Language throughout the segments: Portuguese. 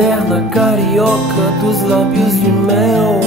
eterna carioca dos lábios de mel.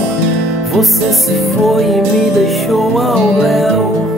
Você se foi e me deixou ao léu.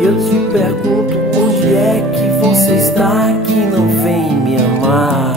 E eu te pergunto onde é que você está que não vem me amar.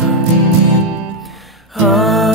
Ah,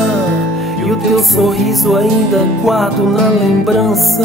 e o teu sorriso ainda guardo na lembrança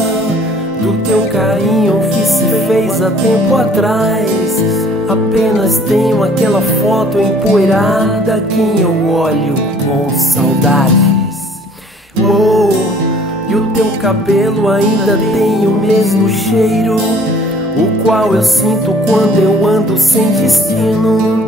do teu carinho que se fez há tempo atrás. Apenas tenho aquela foto empoeirada que eu olho com saudades. Oh, e o teu cabelo ainda tem o mesmo cheiro, o qual eu sinto quando eu ando sem destino.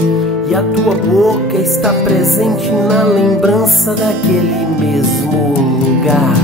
E a tua boca está presente na lembrança daquele mesmo lugar.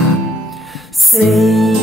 Sei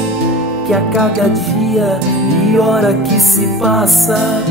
que a cada dia e hora que se passa,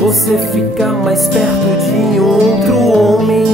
você fica mais perto de outro homem.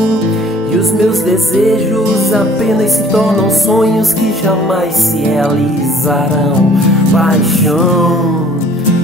E os meus desejos apenas se tornam sonhos que jamais se realizarão. Paixão,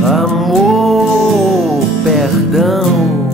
amor, perdão,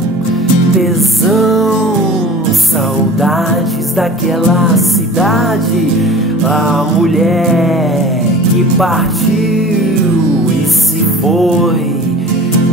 tesão, saudades daquela cidade. A mulher que partiu foi,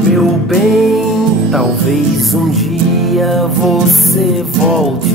meu bem. Talvez um dia você volte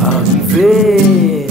a me ver.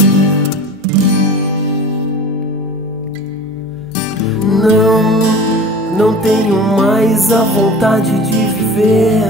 Não, não tenho mais a vontade de viver.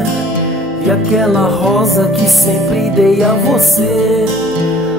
E aquela rosa que sempre dei a você.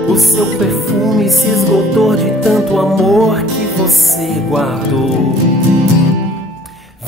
O seu perfume se esgotou de tanto amor que você guardou.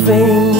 Vem,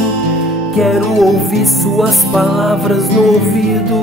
quero ouvir suas palavras no ouvido.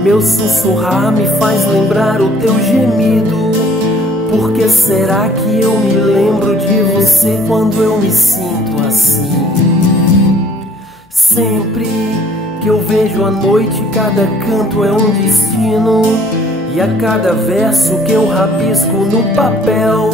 Meu sussurrar me faz lembrar o teu gemido. Por que será que eu me lembro de você quando eu me sinto assim? Sempre que eu vejo a noite, cada canto é um destino. E a cada verso que eu rabisco no papel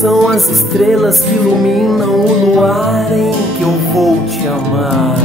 são as estrelas que iluminam o luar em que eu vou te amar.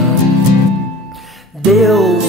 Deus,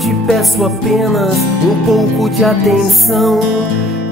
te peço apenas um pouco de atenção,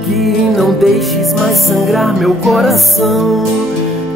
que não deixes mais sangrar meu coração.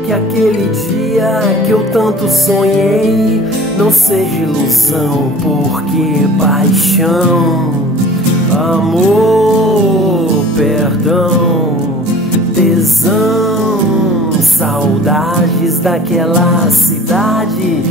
Que aquele dia que eu tanto sonhei não seja ilusão, porque paixão amor, perdão, tesão, saudades daquela cidade,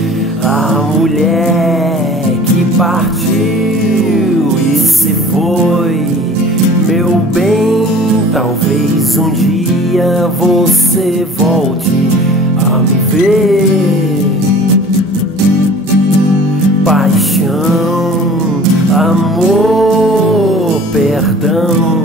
a mulher que partiu e se foi, meu bem, talvez um dia você volte a me ver. Paixão, amor, perdão,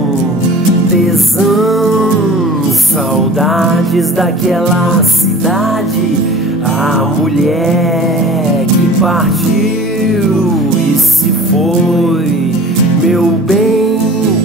daquela cidade, a mulher que partiu e se foi, meu bem,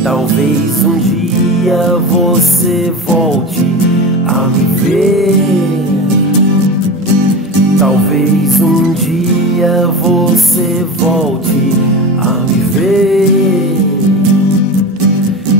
talvez um dia você volte a me ver. Talvez um dia você volte a me ver.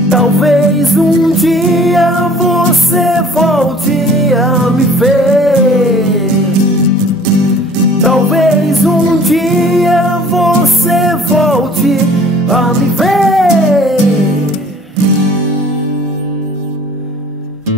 Talvez um dia você volte a me ver. Talvez um dia você volte a me ver.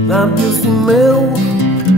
Lábios de mel,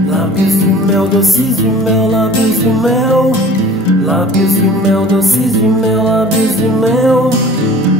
lábios de mel, doces de mel, lábios de mel. Lábios de mel, doces de mel, lábios de mel.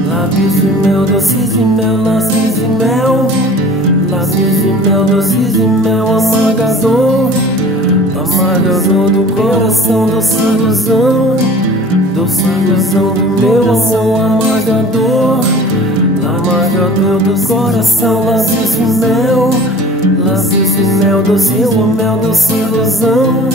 Lábios de mel, doces de mel, lábios de mel. Lábios de mel, doces de mel, amargador. Amargador do coração, doce ilusão. Doce ilusão do meu amor, amargador. Amargador do coração, lábios de mel. Lábios de mel, doce de mel, doce ilusão.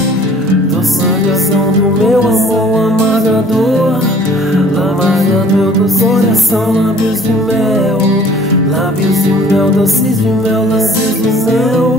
Doce ilusão do meu amor, amargador. Amargador do coração, lábios de mel. Lábios de mel, doces de mel, lábios de mel.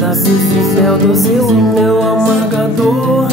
Lábios de mel, doce de mel, amargador.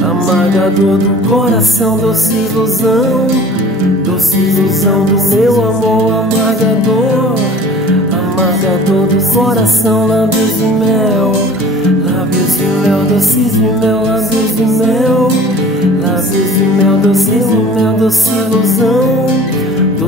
Amargador do coração, doce ilusão. doce ilusão do meu amor amargador, amargador do coração, lábios de mel, lábios de mel, doces de mel, lábios de mel, lábios de mel, doces de mel, doce ilusão,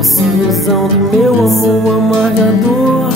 doce ilusão do meu amor amargador,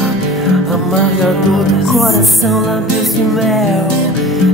amargador do coração, lábios de mel.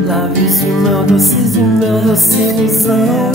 Lábios de mel, doces de mel, doce ilusão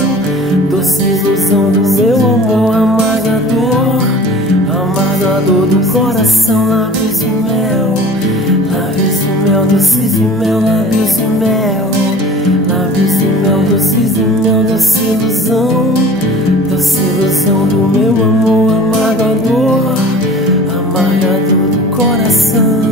Doce ilusão do meu amor amargador Amargador do coração, lábios de mel Lábios de mel, doces de mel, lábios de mel Lábios de mel, doces de mel, doce ilusão explosão do meu amor, amargador, dor, do coração.